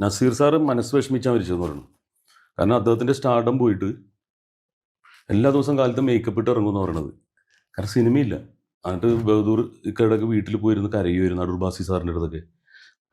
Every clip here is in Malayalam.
നസീർ സാറ് മനസ്സ് വിഷമിച്ചാൽ മരിച്ചെന്ന് പറഞ്ഞു കാരണം അദ്ദേഹത്തിന്റെ സ്റ്റാർഡം പോയിട്ട് എല്ലാ ദിവസം കാലത്തും മേക്കപ്പ് ഇട്ട് ഇറങ്ങുമെന്ന് പറയണത് കാരണം സിനിമയില്ല. എന്നിട്ട് ബഹദൂർ ഇക്കടക്ക് വീട്ടിൽ പോയിരുന്ന് കരയുമായിരുന്നു അടൂർ ബാസി സാറിന്റെ അടുത്തൊക്കെ.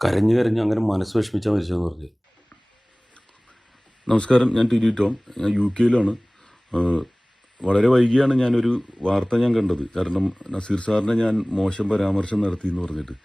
കരഞ്ഞ് കരഞ്ഞ് അങ്ങനെ മനസ്സ് വിഷമിച്ചാൽ മരിച്ചതെന്ന് പറഞ്ഞു. നമസ്കാരം ഞാൻ ടി ടോം. ഞാൻ യു കെയിലാണ് വളരെ വൈകിയാണ് ഞാനൊരു വാർത്ത ഞാൻ കണ്ടത്. കാരണം നസീർ സാറിനെ ഞാൻ മോശം പരാമർശം നടത്തി എന്ന് പറഞ്ഞിട്ട്.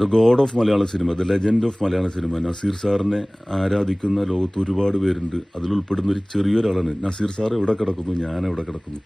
The god of Malayala cinema the legend of Malayala cinema Nazir സാറിനെ ആരാധിക്കുന്ന ലോകത്ത് ഒരുപാട് പേരുണ്ട്. അതിലുൾപ്പെടുന്ന ഒരു ചെറിയൊരാളാണ്. നസീർ സാർ എവിടെ കിടക്കുന്നു? ഞാൻ എവിടെ കിടക്കുന്നു?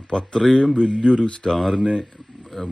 അപ്പം അത്രയും വലിയൊരു സ്റ്റാറിനെ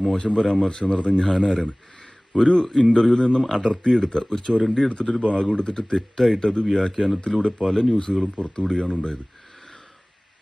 മോശം പരാമർശം നടത്തുന്ന ഞാനാരാണ് ഒരു ഇന്റർവ്യൂവിൽ നിന്നും അടർത്തിയെടുത്ത ഒരു ചൊരണ്ടി എടുത്തിട്ട് ഒരു ഭാഗം എടുത്തിട്ട് തെറ്റായിട്ട് അത് വ്യാഖ്യാനത്തിലൂടെ പല ന്യൂസുകളും പുറത്തുവിടുകയാണ് ഉണ്ടായത്.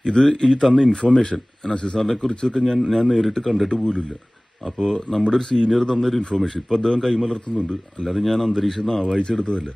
ഇത് ഈ തന്ന ഇൻഫർമേഷൻ നസീർ സാറിനെ കുറിച്ചൊക്കെ ഞാൻ ഞാൻ നേരിട്ട് കണ്ടിട്ട് പോലുമില്ല. അപ്പോൾ നമ്മുടെ ഒരു സീനിയർ തന്നൊരു ഇൻഫർമേഷൻ ഇപ്പോൾ അദ്ദേഹം കൈമലർത്തുന്നുണ്ട്. അല്ലാതെ ഞാൻ അന്തരീക്ഷം നിന്ന് ആവാഹിച്ചെടുത്തതല്ല.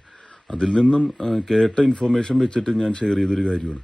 അതിൽ നിന്നും കേട്ട ഇൻഫർമേഷൻ വെച്ചിട്ട് ഞാൻ ഷെയർ ചെയ്തൊരു കാര്യമാണ്.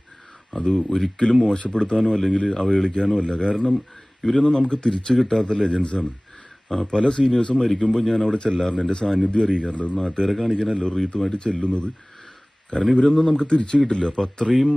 അത് ഒരിക്കലും മോശപ്പെടുത്താനോ അല്ലെങ്കിൽ അവഹേളിക്കാനോ അല്ല. കാരണം ഇവരൊന്നും നമുക്ക് തിരിച്ചു കിട്ടാത്ത ലെജൻസാണ് പല സീനിയേഴ്സും മരിക്കുമ്പോൾ ഞാൻ അവിടെ ചെല്ലാറുണ്ട്. എന്റെ സാന്നിധ്യം അറിയിക്കാറുണ്ട്. നാട്ടുകാരെ കാണിക്കാനല്ല റീത്തുമായിട്ട് ചെല്ലുന്നത്. കാരണം ഇവരൊന്നും നമുക്ക് തിരിച്ചു കിട്ടില്ല. അപ്പം അത്രയും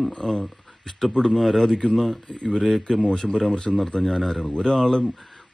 ഇഷ്ടപ്പെടുന്ന ആരാധിക്കുന്ന ഇവരെയൊക്കെ മോശം പരാമർശം നടത്താൻ ഞാൻ ആരാണ്? ഒരാളെ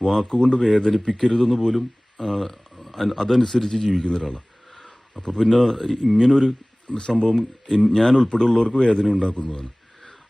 വാക്കുകൊണ്ട് വേദനിപ്പിക്കരുതെന്ന് പോലും അതനുസരിച്ച് ജീവിക്കുന്ന ഒരാളാണ് അപ്പോൾ പിന്നെ ഇങ്ങനൊരു സംഭവം ഞാൻ ഉൾപ്പെടെയുള്ളവർക്ക് വേദന ഉണ്ടാക്കുന്നതാണ്.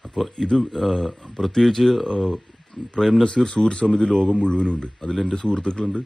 അപ്പോൾ ഇത് പ്രത്യേകിച്ച് പ്രേം നസീർ സൂർ സമിതി ലോകം മുഴുവനുണ്ട് അതിലെന്റെ സുഹൃത്തുക്കളുണ്ട്.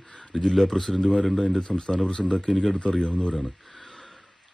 ജില്ലാ പ്രസിഡന്റുമാരുണ്ട്. എന്റെ സംസ്ഥാന പ്രസിഡന്റൊക്കെ എനിക്ക് അടുത്തറിയാവുന്നവരാണ്.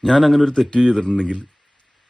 ഞാൻ അങ്ങനെ ഒരു തെറ്റ് ചെയ്തിട്ടുണ്ടെങ്കിൽ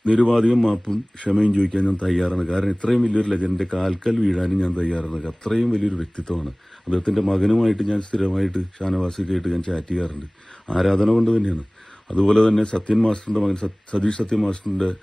നിരുപാധികം മാപ്പും ക്ഷമയും ചോദിക്കാൻ ഞാൻ തയ്യാറാണ് കാരണം ഇത്രയും വലിയൊരു ലെജൻഡിന്റെ കാൽക്കൽ വീഴാനും ഞാൻ തയ്യാറാണ് അത്രയും വലിയൊരു വ്യക്തിത്വമാണ്. അദ്ദേഹത്തിന്റെ മകനുമായിട്ട് ഞാൻ സ്ഥിരമായിട്ട് ഷാനവാസിക്കായിട്ട് ഞാൻ ചാറ്റ് ചെയ്യാറുണ്ട്. ആരാധന കൊണ്ട് തന്നെയാണ്. അതുപോലെ തന്നെ സത്യൻ മാസ്റ്ററിന്റെ മകൻ സത്- സതീഷ് സത്യൻ മാസ്റ്ററിന്റെ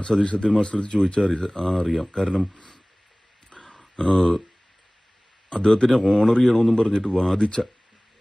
സതീഷ് സത്യൻ മാസ്റ്റർ അടുത്ത് ചോദിച്ചാൽ അറിയാം. കാരണം അദ്ദേഹത്തിനെ ഓണർ ചെയ്യണമെന്നും പറഞ്ഞിട്ട് വാദിച്ച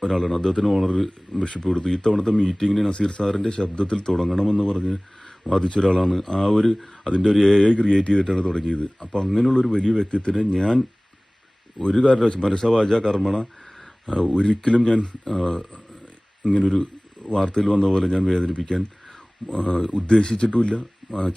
ഒരാളാണ്. അദ്ദേഹത്തിന് ഓണർ മെഷിപ്പ് കൊടുത്തു. ഇത്തവണത്തെ മീറ്റിങ്ങിന് നസീർ സാറിന്റെ ശബ്ദത്തിൽ തുടങ്ങണമെന്ന് പറഞ്ഞ് വാദിച്ച ഒരാളാണ്. ആ ഒരു അതിന്റെ ഒരു എ ഐ ക്രിയേറ്റ് ചെയ്തിട്ടാണ് തുടങ്ങിയത്. അപ്പോൾ അങ്ങനെയുള്ള ഒരു വലിയ വ്യക്തിത്വത്തിനെ ഞാൻ ഒരു കാരണവശാലും മനസ്സവാച കർമ്മണ ഒരിക്കലും ഞാൻ ഇങ്ങനൊരു വാർത്തയിൽ വന്ന പോലെ ഞാൻ വേദനിപ്പിക്കാൻ ഉദ്ദേശിച്ചിട്ടുമില്ല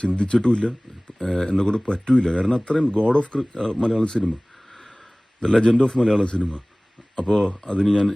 ചിന്തിച്ചിട്ടുമില്ല എന്നെക്കൊണ്ട് എന്നെ കൊണ്ട് പറ്റൂല. കാരണം അത്രയും god of Malayalam cinema the legend of Malayalam cinema അപ്പോൾ അതിന് ഞാൻ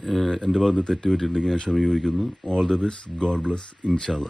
എന്റെ ഭാഗത്ത് തെറ്റ് പറ്റിയിട്ടുണ്ടെങ്കിൽ ഞാൻ ക്ഷമ ചോദിക്കുന്നു. All the best god bless ഇൻഷാല്ല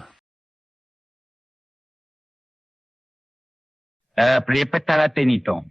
പ്രിയപ്പെട്ട ടെനിട്ടോ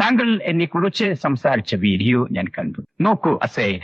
താങ്കൾ എന്നെ കുറിച്ച് സംസാരിച്ച വീഡിയോ ഞാൻ കണ്ടു. നോക്കൂ അസേ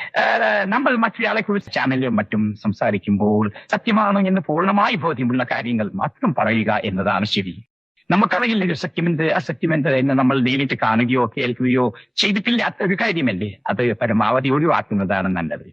നമ്മൾ മറ്റൊരാളെ കുറിച്ച് ചാനലിലും മറ്റും സംസാരിക്കുമ്പോൾ സത്യമാണോ എന്ന് പൂർണമായി ബോധ്യമുള്ള കാര്യങ്ങൾ മാത്രം പറയുക എന്നതാണ് ശരി. നമുക്കറിയില്ല സത്യമെന്ത് അസത്യമെന്ത് എന്ന് നമ്മൾ നേരിട്ട് കാണുകയോ കേൾക്കുകയോ ചെയ്തിട്ടില്ലാത്ത ഒരു കാര്യമല്ലേ? അത് പരമാവധി ഒഴിവാക്കുന്നതാണ് നല്ലത്.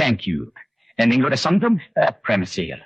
താങ്ക് യു നിങ്ങളുടെ സ്വന്തം പ്രേമസേയർ